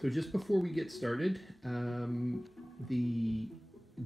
So just before we get started, um, the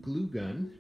glue gun,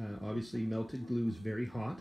uh, obviously melted glue is very hot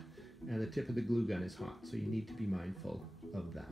and the tip of the glue gun is hot, so you need to be mindful of that.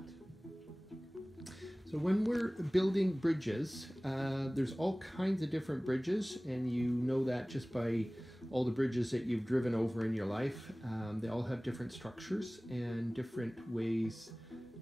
So when we're building bridges, uh, there's all kinds of different bridges and you know that just by all the bridges that you've driven over in your life. Um, they all have different structures and different ways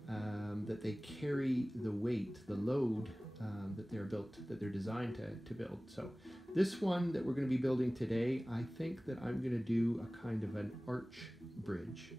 um, that they carry the weight, the load um, that they're built, that they're designed to, to build. So this one that we're going to be building today, I think that I'm going to do a kind of an arch bridge.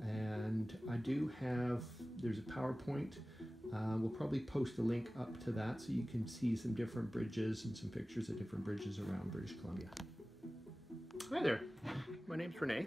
And I do have, there's a PowerPoint. Uh, we'll probably post a link up to that so you can see some different bridges and some pictures of different bridges around British Columbia. Hi there, my name's René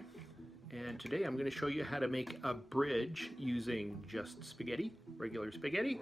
and today I'm going to show you how to make a bridge using just spaghetti, regular spaghetti,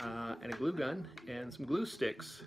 uh, and a glue gun and some glue sticks.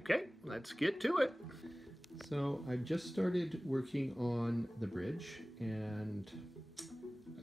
Okay, let's get to it. So I've just started working on the bridge and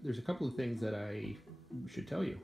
there's a couple of things that I should tell you.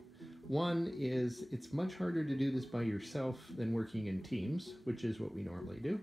One is it's much harder to do this by yourself than working in teams, which is what we normally do.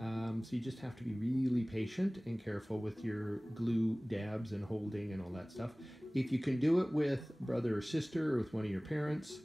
Um, so you just have to be really patient and careful with your glue dabs and holding and all that stuff. If you can do it with brother or sister or with one of your parents,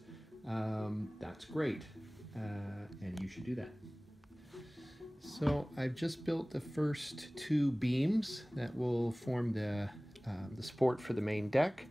um, that's great. Uh, and you should do that. So I've just built the first two beams that will form the, um, the support for the main deck.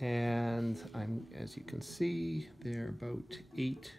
And I'm, as you can see, they're about eight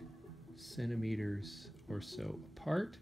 centimeters or so apart.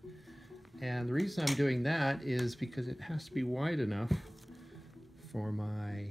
And the reason I'm doing that is because it has to be wide enough for my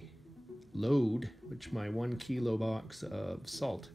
load, which my one kilo box of salt,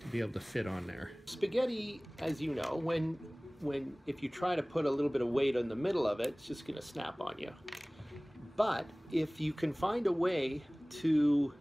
to be able to fit on there. Spaghetti, as you know, when when if you try to put a little bit of weight in the middle of it, it's just going to snap on you. But if you can find a way to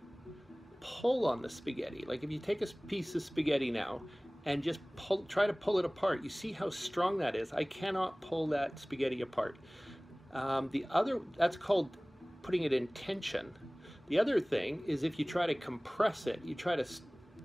pull on the spaghetti, like if you take a piece of spaghetti now and just pull, try to pull it apart. You see how strong that is. I cannot pull that spaghetti apart. Um, the other, that's called putting it in tension. The other thing is if you try to compress it, you try to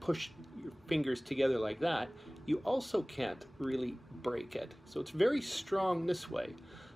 push your fingers together like that, you also can't really break it. So it's very strong this way.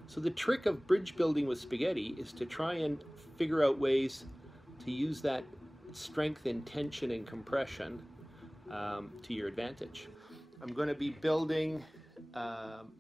So the trick of bridge building with spaghetti is to try and figure out ways to use that strength in tension and compression um, to your advantage. I'm going to be building um,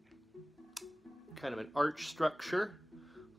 kind of an arch structure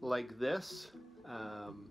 like this. Um,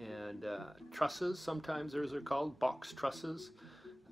and uh, trusses, sometimes those are called, box trusses.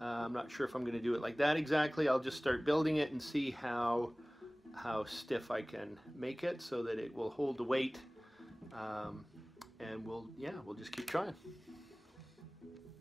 Uh, I'm not sure if I'm going to do it like that exactly. I'll just start building it and see how how stiff I can make it so that it will hold the weight. Um, and we'll, yeah, we'll just keep trying.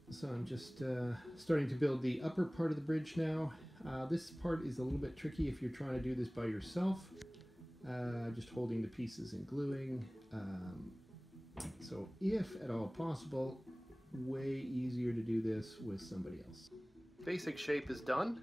So I'm just uh, starting to build the upper part of the bridge now. Uh, this part is a little bit tricky if you're trying to do this by yourself. Uh, just holding the pieces and gluing. Um, so if at all possible, way easier to do this with somebody else. Basic shape is done.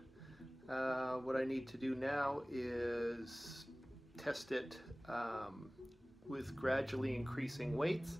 Uh, what I need to do now is test it um, with gradually increasing weights,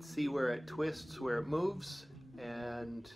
see where it twists, where it moves, and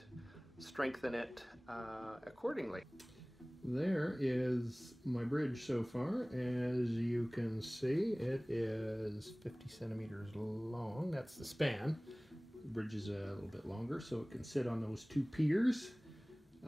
strengthen it uh, accordingly. There is my bridge so far. As you can see, it is 50 centimeters long. That's the span. The bridge is a little bit longer, so it can sit on those two piers.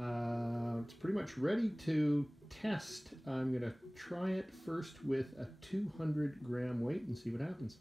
Uh, it's pretty much ready to test. I'm going to try it first with a 200 gram weight and see what happens.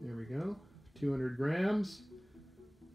There we go. 200 grams.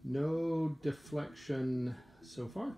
No deflection so far.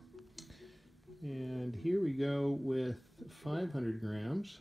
And here we go with 500 grams.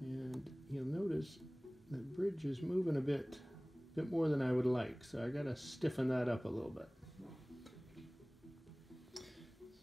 And you'll notice the bridge is moving a bit, a bit more than I would like. So I got to stiffen that up a little bit.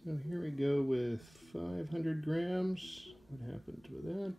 So here we go with 500 grams. What happened with that?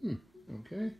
Hmm, okay.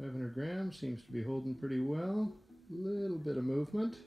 500 grams seems to be holding pretty well little bit of movement.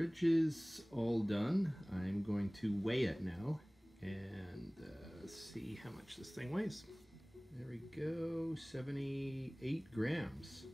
Bridge is all done. I'm going to weigh it now and uh, see how much this thing weighs. There we go, 78 grams.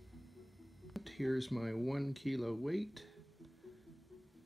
Here's my one kilo weight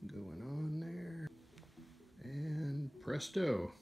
going on there. And presto.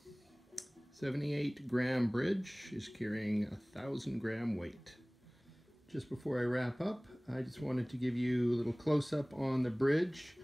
78 gram bridge is carrying a thousand gram weight. Just before I wrap up, I just wanted to give you a little close up on the bridge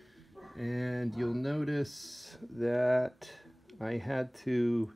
and you'll notice that I had to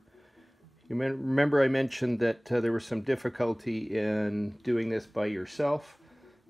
you remember I mentioned that uh, there was some difficulty in doing this by yourself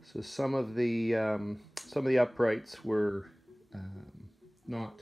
so some of the um, some of the uprights were um, not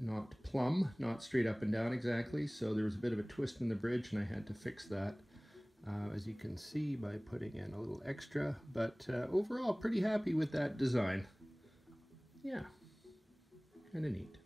not plumb, not straight up and down exactly. So there was a bit of a twist in the bridge and I had to fix that. Uh, as you can see by putting in a little extra, but uh, overall pretty happy with that design. Yeah, kind of neat.